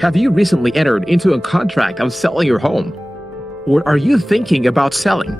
Have you recently entered into a contract of selling your home? Or are you thinking about selling?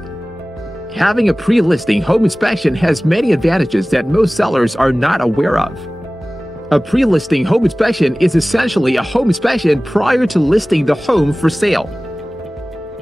Having a pre listing home inspection has many advantages that most sellers are not aware of. A pre listing home inspection is essentially a home inspection prior to listing the home for sale.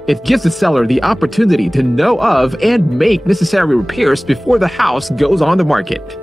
It gives the seller the opportunity to know of and make necessary repairs before the house goes on the market.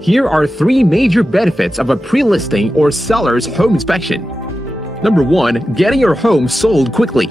Here are three major benefits of a pre listing or seller's home inspection. Number one, getting your home sold quickly.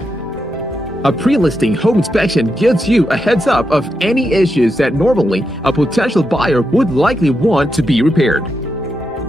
A pre listing home inspection gives you a heads up of any issues that normally a potential buyer would likely want to be repaired.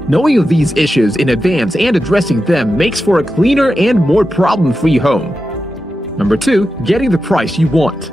Knowing of these issues in advance and addressing them makes for a cleaner and more problem free home. Number two, getting the price you want.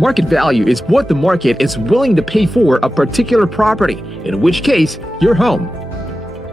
Market value is what the market is willing to pay for a particular property, in which case, your home.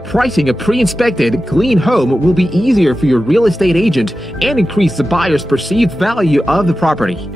Pricing a pre inspected, clean home will be easier for your real estate agent and increase the buyer's perceived value of the property.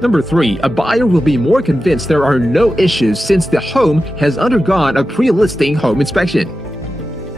Number three, a buyer will be more convinced there are no issues since the home has undergone a pre listing home inspection.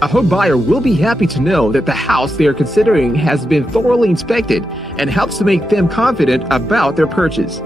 A home buyer will be happy to know that the house they are considering has been thoroughly inspected and helps to make them confident about their purchase.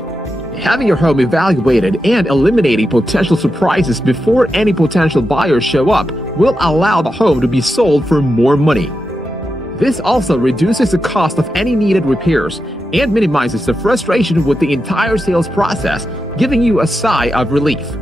Having your home evaluated and eliminating potential surprises before any potential buyers show up will allow the home to be sold for more money. This also reduces the cost of any needed repairs and minimizes the frustration with the entire sales process, giving you a sigh of relief.